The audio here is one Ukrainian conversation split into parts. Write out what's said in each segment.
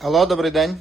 Алло, добрий день.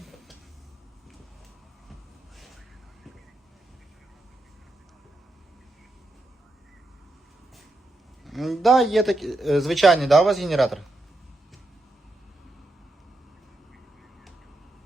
М, Да, є такі. е, Звичайний, да, у вас генератор?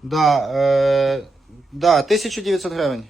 Да, е, да, 1900 гривень.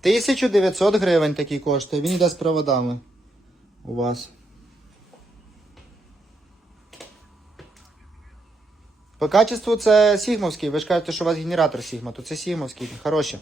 1900 гривень такий коштує. Він йде з проводами у вас. По качеству це сігмовський. Ви ж кажете, що у вас генератор Сігма, то це сігмовський, хороші.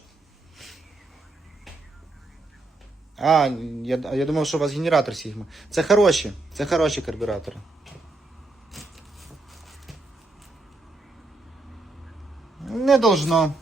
А, я, я думав, що у вас генератор Сігма. Це хороші, це хороші карбюратори. Не должно.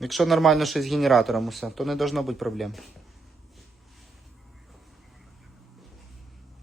Якщо нормально щось з генератором усе, то не должно бути проблем.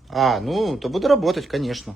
А, ну, то буде работать, конечно.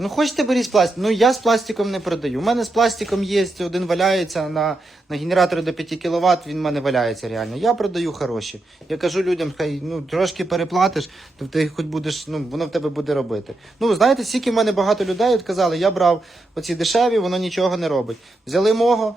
Ну, хочете беріть з пластиком. Ну, я з пластиком не продаю. У мене з пластиком є, один валяється на, на генераторі до 5 кВт, він в мене валяється реально. Я продаю хороші. Я кажу людям, хай ну, трошки переплатиш, то ти хоч будеш, ну, воно в тебе буде робити. Ну, знаєте, стільки в мене багато людей казали, я брав оці дешеві, воно нічого не робить. Взяли мого,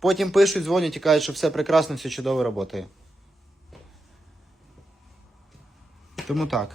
потім пишуть, дзвонять і кажуть, що все прекрасно, все чудово працює. Тому так.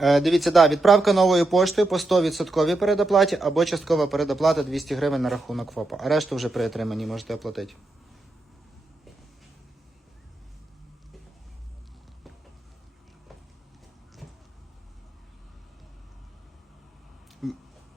Дивіться, да, відправка новою поштою по 100% передоплаті або часткова передоплата 200 гривень на рахунок ФОПа. А решту вже при отриманні можете оплатити.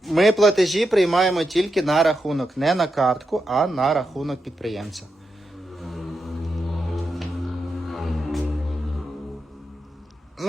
Ми платежі приймаємо тільки на рахунок, не на картку, а на рахунок підприємця.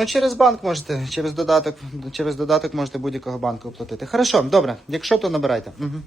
Ну, через банк можете, через додаток, через додаток можете будь-якого банку оплатити. Хорошо, добре. Якщо, то набирайте. Угу.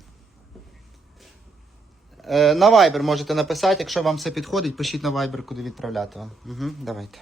Е, на Viber можете написати, якщо вам все підходить, пишіть на Viber, куди відправляти вам. Угу, давайте.